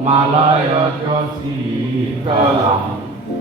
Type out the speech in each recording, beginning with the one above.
মালয় চ শীতলাম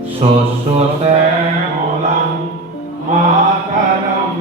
শস্য শ্যামলাম মাতারম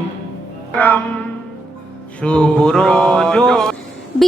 শুভ্রজ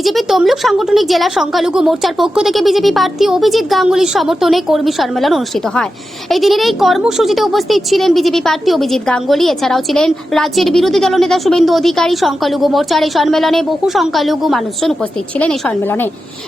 বিজেপি তমলুক সাংগঠনিক জেলা সংখ্যালঘু মোর্চার পক্ষ থেকে বিজেপি প্রার্থী অভিজিৎ গাঙ্গুলির সমর্থনে কর্মী সম্মেলন অনুষ্ঠিত হয়। এই দিনের এই কর্মসূচিতে উপস্থিত ছিলেন বিজেপি প্রার্থী অভিজিৎ গাঙ্গুলি। এছাড়াও ছিলেন রাজ্যের বিরোধী দলনেতা শুভেন্দু অধিকারী। সংখ্যালঘু মোর্চার এই সম্মেলনে বহু সংখ্যালঘু মানুষজন উপস্থিত ছিলেন এই সম্মেলনে।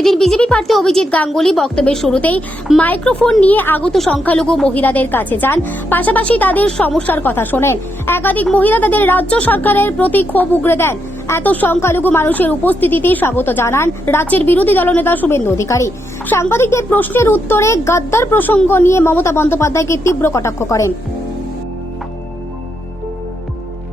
এদিন বিজেপি প্রার্থী অভিজিৎ গাঙ্গুলি বক্তব্যের শুরুতেই মাইক্রোফোন নিয়ে আগত সংখ্যালঘু মহিলাদের কাছে যান। পাশাপাশি তাদের সমস্যার কথা শোনেন। একাধিক মহিলা তাদের রাজ্য সরকারের প্রতি ক্ষোভ উগরে দেন। এত সংখ্যালঘু মানুষের উপস্থিতিতে স্বাগত জানান রাজ্যের বিরোধী দলনেতা শুভেন্দু অধিকারী। সাংবাদিকদের প্রশ্নের উত্তরে গাদ্দার প্রসঙ্গ নিয়ে মমতা বন্দ্যোপাধ্যায়কে তীব্র কটাক্ষ করেন।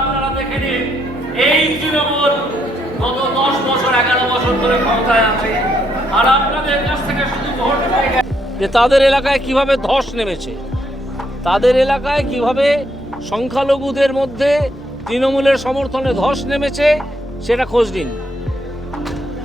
আপনারা দেখে নিন, এই তৃণমূল গত দশ বছর, এগারো বছর ধরে ক্ষমতায় আছে। আর আপনাদের কাছ থেকে শুধু ভোট যে তাদের এলাকায় কীভাবে ধস নেমেছে, তাদের এলাকায় কীভাবে সংখ্যালঘুদের মধ্যে তৃণমূলের সমর্থনে ধস নেমেছে, সেটা খোঁজ নিন।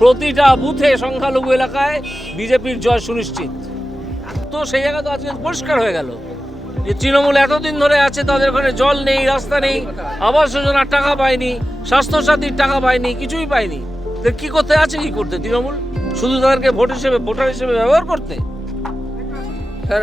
প্রতিটা বুথে সংখ্যালঘু এলাকায় বিজেপির জয় সুনিশ্চিত। তো সেই জায়গা তো আজকে পরিষ্কার হয়ে গেল। যে তৃণমূল এতদিন ধরে আছে, তাদের ওখানে জল নেই, রাস্তা নেই, আবাস যোজনার টাকা পায়নি, স্বাস্থ্যসাথীর টাকা পায়নি, কিছুই পায়নি। কি করতে আছে, কি করতে? তৃণমূল? শুধু তাদেরকে ভোট হিসেবে, ভোটার হিসেবে ব্যবহার করতে? স্যার